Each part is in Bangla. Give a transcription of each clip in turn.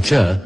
আচ্ছা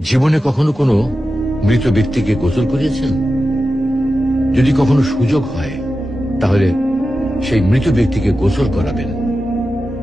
জীবনে কখনো কোনো মৃত ব্যক্তিকে গোসল করিয়েছেন? যদি কখনো সুযোগ হয়, তাহলে সেই মৃত ব্যক্তিকে গোসল করাবেন।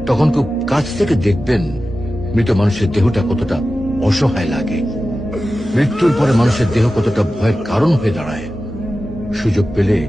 তখন খুব কাছ থেকে দেখবেন মৃত মানুষের দেহটা কতটা অসহায় লাগে। মৃত্যুর পরে মানুষের দেহ কতটা ভয়ের কারণ হয়ে দাঁড়ায়। সুযোগ পেলে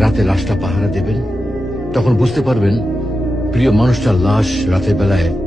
রাতে লাশটা পাহারা দেবেন। তখন বুঝতে পারবেন, প্রিয় মানুষটার লাশ রাতের বেলায়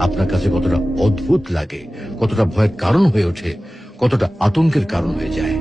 আপনার কাছে কতটা অদ্ভুত লাগে, কতটা ভয়ের কারণ হয়ে ওঠে, কতটা আতঙ্কের কারণ হয়ে যায়।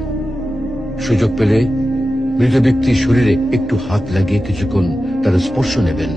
সুযোগ পেলে মৃত ব্যক্তির শরীরে একটু হাত লাগিয়ে কিছুক্ষণ তার স্পর্শ নেবেন।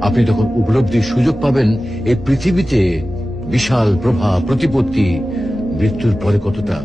আপনি তখন উপলব্ধির সুযোগ পাবেন এই পৃথিবীতে বিশাল প্রভা, প্রতিপত্তি মৃত্যুর পরে কতটা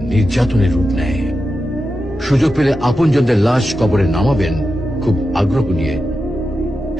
নির্যাতনের রূপ নেয়। সুযোগ পেলে আপনজনদের লাশ কবরে নামাবেন, খুব আগ্রহ নিয়ে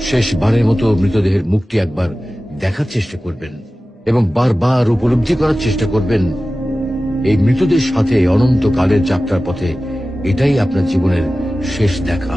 শেষবারের মতো মৃতদেহের মুখটি একবার দেখার চেষ্টা করবেন এবং বারবার উপলব্ধি করার চেষ্টা করবেন। এই মৃতদের সাথে অনন্তকালের যাত্রার পথে এটাই আপনার জীবনের শেষ দেখা।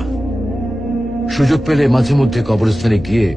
সুযোগ পেলে মাঝে মধ্যে কবরস্থানে গিয়ে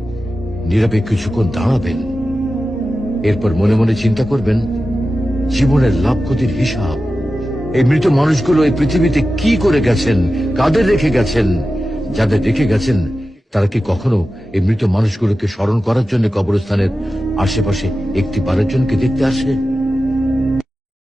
নীরবে কিছুক্ষণ দাঁড়াবেন। এরপর মনে মনে চিন্তা করবেন, জীবনের লাভ ক্ষতির হিসাব, এই মৃত মানুষগুলো এই পৃথিবীতে কি করে গেছেন, কাদের রেখে গেছেন, যাদের রেখে গেছেন তারা কি কখনো এই মৃত মানুষগুলোকে স্মরণ করার জন্য কবরস্থানের আশেপাশে একটি বারের জনকে দেখতে আসে?